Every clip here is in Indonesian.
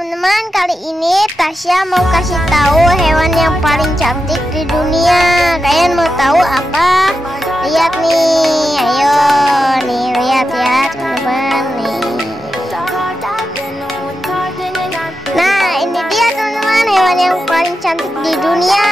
teman-teman, kali ini Tasya mau kasih tahu hewan yang paling cantik di dunia. Kalian mau tahu apa? Lihat nih, ayo nih lihat ya teman-teman nih. Nah ini dia teman-teman hewan yang paling cantik di dunia.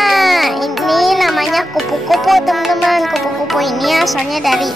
Kupu-kupu ini asalnya dari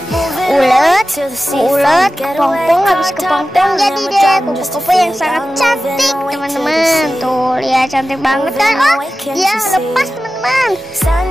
ulet, ulet, kepompong habis kepompong jadi deh kupu-kupu yang sangat cantik teman-teman. Tuh lihat cantik banget kan? Oh dia lepas teman-teman.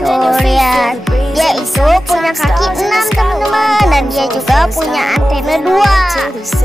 Tuh lihat dia itu punya kaki enam teman-teman dan dia juga punya antena dua.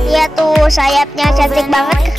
Lihat tuh sayapnya cantik banget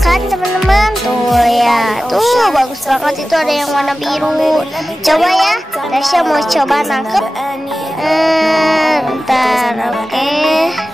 kan teman-teman. Tuh ya tuh bagus banget itu ada yang warna biru. Coba ya, Tasya mau coba nangkep. Eh, bentar, oke.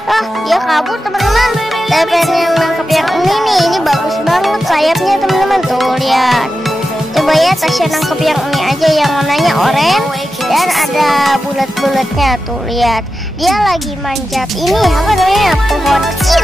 Oh, dia kabur teman-teman. Saya pengen nangkep yang ini nih. Ini bagus banget sayapnya teman-teman. Tuh lihat. Coba ya Tasya nangkep yang ini aja yang warnanya oranye dan ada bulat-bulatnya tuh lihat. Dia lagi manjat ini apa namanya pohon kecil.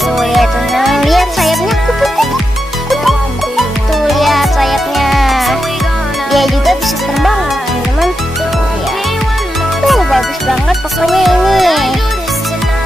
Tuh lihat teman-teman. Lihat sayapnya. Tuh lihat sayapnya. Dia juga bisa terbang teman-teman. Tuh lihat. Tuh bagus banget pokoknya ini.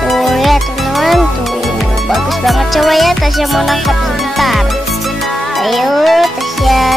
Tuh lihat teman-teman. Tuh bagus banget. Coba ya Tasya mau nangkap sebentar. Ayo Tasya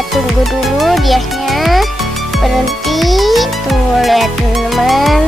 tunggu dulu diahnya berhenti. Tuh lihat teman-teman.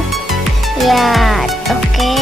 Lihat oke.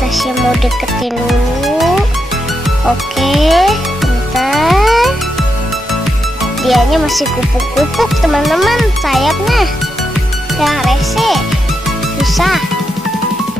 Tasya mau deketin dulu. Oke bentar. Dianya masih kupuk-kupuk teman-teman sayapnya. Ya rese. Susah.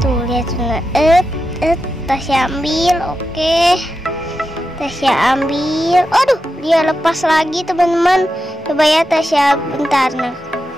Tuh lihat teman et et Tasya ambil oke Tasya ambil. Aduh dia lepas lagi teman-teman. Coba ya Tasya bentar nah.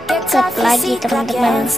Tangkap lagi teman-teman.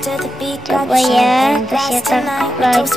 Coba ya Tasya tangkap lagi.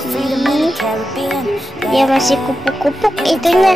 Dia masih kupuk-kupuk itunya.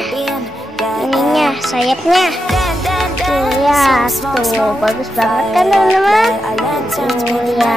Ininya sayapnya. Tuh ya tuh. Bagus banget kan teman-teman? Tuh ya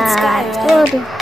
waduh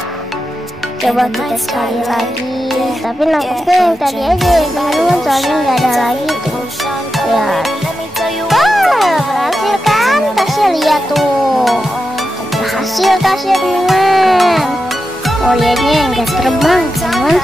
coba kita cari lagi. tapi nangkepnya yang tadi aja ya teman-teman soalnya nggak ada lagi. tuh. Ya. wah berhasil kan? Tasya lihat tuh. Berhasil Tasya teman. Oh liatnya nggak terbang teman.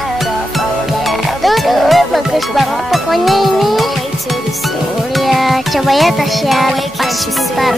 Tuh tuh bagus banget pokoknya ini. Tuh lihat coba ya Tasya lepas sebentar.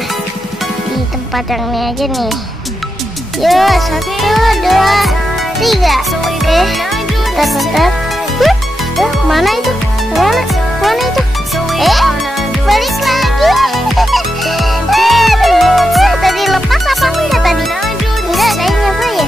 Di tempat yang ini aja nih. Ya satu dua tiga. Oke bentar bentar. Huh? huh? mana itu? Mana? Mana itu? Eh balik lagi. Tadi lepas apa enggak tadi? Enggak kayaknya apa ya?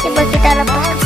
Coba kita lepas.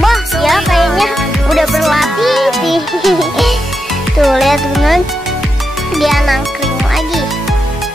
Wah ya kayaknya udah berlatih sih. Tuh lihat teman dia nangkring lagi.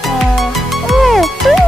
Uh, uh, tuh.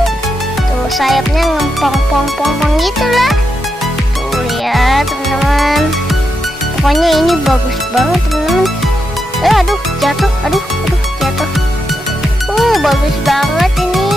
Tuh sayapnya ngempong pong pong pong gitu lah bagus banget teman-teman. Eh aduh jatuh aduh aduh jatuh. Uh bagus banget ini.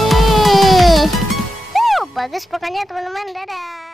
Uh bagus pokoknya teman-teman. Dadah